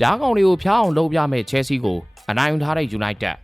ပြားကောင်တွေကိုဖျားအောင်လုပ်ပြမဲ့ Chelsea ကိုအနိုင်ယူထားတဲ့ United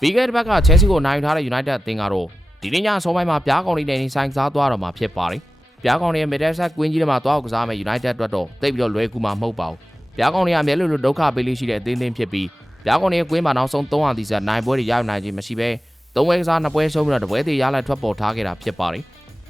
ပြီးခဲ့တဲ့ဘက်က Chelsea ကိုအနိုင်ယူထားတဲ့ United အသင်းကတော့ဒီနေ့ညအစောပိုင်းမှာပြားကောင်တွေနဲ့ဆိုင်ကစားသွားတော့မှာဖြစ်ပါတယ်ပြားကောင်တွေရဲ့ Middlesbrough ကွင်းကြီးထဲမှာသွားအောင်ကစားမဲ့ United အတွက်တော့တိတ်ပြီးတော့လွယ်ကူမှာမဟုတ်ပါဘူးပြားကောင်တွေကမျက်လုံးလိုဒုက္ခပေးလို့ရှိတဲ့အသင်းသင်းဖြစ်ပြီးပြားကောင်တွေရဲ့ကွင်းမှာနောက်ဆုံး300တီဆက်နိုင်ပွဲတွေရယူနိုင်ခြင်းမရှိဘဲသုံးပွဲကစားနှစ်ပွဲရှုံးပြီးတော့တစ်ပွဲသေးရလက်ထွက်ပေါ်ထားခဲ့တာဖြစ်ပါတယ်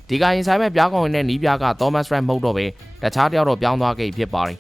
ဒီကရင်ဆိုင်မဲ့ပြားကောင်တွေနဲ့နီးပြားက Thomas Frank မဟုတ်တော့ပဲတခြားတယောက်တော့ပြောင်းသွားခဲ့ပြီဖြစ်ပါတယ်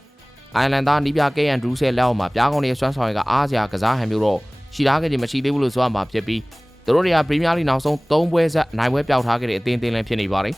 အိုင်လန်သားနီးပြား KN Drews ရဲ့လက်အောက်မှာပြားကောင်တွေရဲ့စွမ်းဆောင်ရည်ကအားစရာကစားဟန်မျိုးတော့ရှိထားခဲ့ခြင်းမရှိသေးဘူးလို့ဆိုရမှာဖြစ်ပြီးသူတို့တွေကပရီးမီးယားလိနောက်ဆုံး၃ပွဲဆက်နိုင်ပွဲပျောက်ထားခဲ့တဲ့အသင်းအသင်းလည်းဖြစ်နေပါတယ်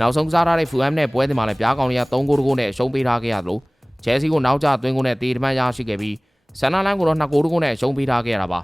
နောက်ဆုံးကစားထားတဲ့ Fulham နဲ့ပွဲစဉ်မှာလည်းပြားကောင်တွေက၃ဂိုးတဂိုးနဲ့ရှုံးပေးထားခဲ့ရသလို Chelsea ကိုနောက်ကျသွင်းကိုနဲ့တေတမန်ရရှိခဲ့ပြီးဆန်နာလန်ကိုတော့2ဂိုးတဂိုးနဲ့ရှုံးပေးထားခဲ့ရတာပါ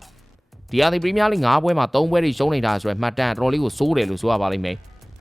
ဒီဟာဒီပရီးမီးယားလိ၅ပွဲမှာ၃ပွဲထိရှုံးနေတာဆိုရယ်မှတ်တမ်းတော်တော်လေးကိုစိုးတယ်လို့ဆိုရပါလိမ့်မယ်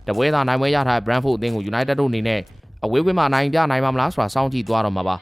တပွဲသာနိုင်ပွဲရထားတဲ့ Brentford အသင်းကို United တို့အနေနဲ့အဝေးကွင်းမှာနိုင်ပြနိုင်မှာမလားဆိုတာစောင့်ကြည့်သွားတော့မှာပါ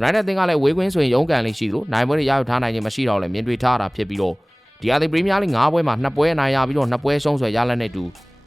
United အသင်းကလည်းဝေးကွင်းဆိုရင်ရုန်းကန်လေးရှိသလိုနိုင်ပွဲတွေရယူထားနိုင်ခြင်းမရှိတော့လည်းမြင်တွေ့ထားတာဖြစ်ပြီးတော့ဒီဟာဒီပရီးမီးယားလိ၅ပွဲမှာ2ပွဲအနိုင်ရပြီးတော့2ပွဲရှုံးဆွဲရလက်နဲ့တူ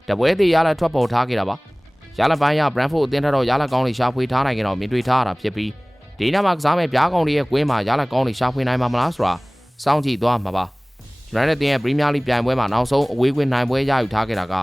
တပွဲသေးရလက်ထွက်ပေါ်ထားခဲ့တာပါရလက်ပိုင်းရ Brentford အသင်းထက်တော့ရလက်ကောင်းလေးရှာဖွေထားနိုင်ကြတော့မြင်တွေ့ထားတာဖြစ်ပြီးဒီညမှာကစားမဲ့ပြားကောင်တွေရဲ့ကွင်းမှာရလက်ကောင်းလေးရှာဖွေနိုင်မှာမလားဆိုတာစောင့်ကြည့်သွားမှာပါ United အသင်းရဲ့ပရီးမီးယားလိပြိုင်ပွဲမှာနောက်ဆုံးအဝေးကွင်းနိုင်ပွဲရယူထားခဲ့တာက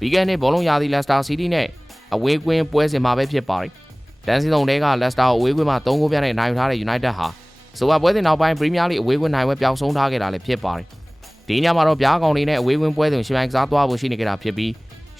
ဘီဂန်နဲ့ဘောလုံးရာသီ Leicester City နဲ့အဝေးကွင်းပွဲစဉ်မှာပဲဖြစ်ပါတယ်။ ဒန်စီတုံတဲက Leicester ကိုအဝေးကွင်းမှာ3ဂိုးပြနဲ့နိုင်ယူထားတဲ့ United ဟာဆိုပါပွဲစဉ်နောက်ပိုင်းပရီးမီးယားလိအဝေးကွင်းနိုင်ပွဲပျောက်ဆုံးထားခဲ့တာလည်းဖြစ်ပါတယ်။ဒီညမှာတော့ပြားကောင်တွေနဲ့အဝေးကွင်းပွဲစဉ်ရှင်ပိုင်းကစားသွားဖို့ရှိနေကြတာဖြစ်ပြီး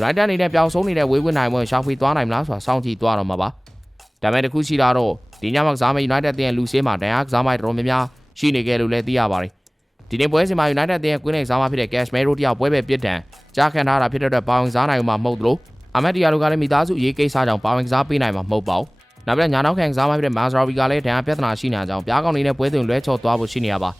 United အနေနဲ့ပျောက်ဆုံးနေတဲ့ဝေးကွင်းနိုင်ပွဲကိုရှောက်ဖွေသွားနိုင်မလားဆိုတာစောင့်ကြည့်သွားတော့မှာပါ။ဒါပေမဲ့တစ်ခုရှိတာတော့ဒီညမှာကစားမဲ့ United အသင်းရဲ့လူဆေးမှာဒဏ်ရာကစားမိုက်တော်တော်များများရှိနေခဲ့လို့လည်းသိရပါတယ်။ဒီနေ့ပွဲစဉ်မှာ United အသင်းရဲ့ကွင်းနဲ့ကစားမဖြစ်တဲ့ Cashmere တယောက်ပွဲပဲပြစ်ဒဏ်ကြားခံထားတာဖြစ်တဲ့အတွက်ပါဝင်စားနိုင်မှာမဟုတ်သလို အမတ်တီယာတို့ကလည်းမိသားစုရေးကိစ္စကြောင့်ပါဝင်ကစားပေးနိုင်မှာမဟုတ်ပါဘူး။နောက်ပြီးညာနောက်ခံကစားမဖြစ်တဲ့ Mazraoui ကလည်းဒဏ်ရာပြဿနာရှိနေကြောင်းပြားကောင်းနေတဲ့ပွဲစဉ်လွဲချော်သွားဖို့ရှိနေရပါ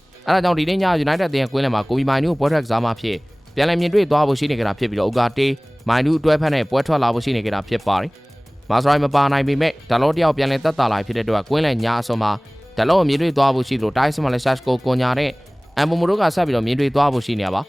။အဲဒါကြောင့်ဒီနေ့ည United အသင်းရဲ့ကွင်းလယ်မှာကိုဘီမိုင်နူကိုပွဲထွက်ကစားမဖြစ်ပြန်လည်မြင်တွေ့သွားဖို့ရှိနေကြတာဖြစ်ပြီးတော့ Uga Tay မိုင်နူအတွဲဖက်နဲ့ပွဲထွက်လာဖို့ရှိနေကြတာဖြစ်ပါတယ်။မာစရိုင်မပါနိုင်ပေမဲ့ဒါလောတယောက်ပြန်လည်တက်တာလာဖြစ်တဲ့အတွက်ကွင်းလယ်ညာအစွန်မှာဒါလောကိုမြင်တွေ့သွားဖို့ရှိသလိုတိုင်းစမလက်ဆက်ကိုကွန်ညာတဲ့အမ်ဘိုမိုတို့ကဆက်ပြီးတော့မြင်တွေ့သွားဖို့ရှိနေရပါ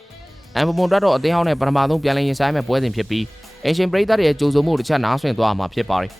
အမ်ဘိုမိုတက်တော့အသင်းဟောင်းနဲ့ပထမဆုံးပြန်လည်ရင်ဆိုင်မဲ့ပွဲစဉ်ဖြစ်ပြီး အင်ရှင်ပရိသတ်ရဲ့ကြိုးစုံမှုတစ်ချက်နားဆွင့်သွားမှာဖြစ်ပါတယ်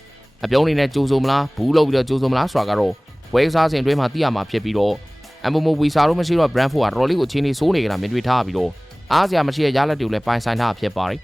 အပြုံးအနေနဲ့ကြိုးစုံမလားဘူးလို့ပြီးတော့ကြိုးစုံမလားဆိုတာကတော့ပွဲစားစဉ်တွင်းမှာသိရမှာဖြစ်ပြီးတော့အမ်ဘိုမိုဝီစာတို့မရှိတော့ Brentford ကတော်လေးကိုအချင်းလေးစိုးနေကြတာမြင်တွေ့ထားပြီးတော့အားစရာမရှိတဲ့ရလက်တွေကိုလည်းပိုင်ဆိုင်ထားဖြစ်ပါတယ်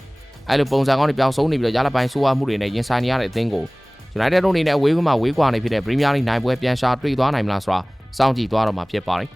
အဲလိုပုံစံကောင်းတွေပြောင်းဆုံးနေပြီးတော့ရလက်ပိုင်းဆိုးဝါးမှုတွေနဲ့ရင်ဆိုင်နေရတဲ့အသင်းကို United တို့အနေနဲ့အဝေးကွင်းမှာဝေးကွာနေဖြစ်တဲ့ Premier League နိုင်ပွဲပြန်ရှာတွေ့သွားနိုင်မလားဆိုတာစောင့်ကြည့်သွားတော့မှာဖြစ်ပါတယ်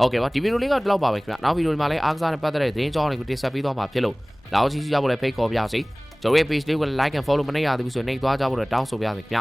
ဟုတ်ကဲ့ပါဒီဗီဒီယိုလေးကဒီလောက်ပါပဲခင်ဗျနောက်ဗီဒီယိုဒီမှာလည်းအားကစားနဲ့ပတ်သက်တဲ့သတင်းကြောင်းတွေကိုတင်ဆက်ပေးသွားမှာဖြစ်လို့လာအောင်စီစီရဖို့လည်းဖိတ်ခေါ်ပါရစေကျွန်တော်ရဲ့ page လေးကို like and follow မနေရသေးဘူးဆိုရင်နှိပ်သွားကြဖို့လည်းတောင်းဆိုပါရစေခင်ဗျ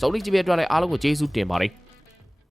စုံလီကြည့်ပြအတွက်လည်းအားလုံးကိုကျေးဇူးတင်ပါတယ်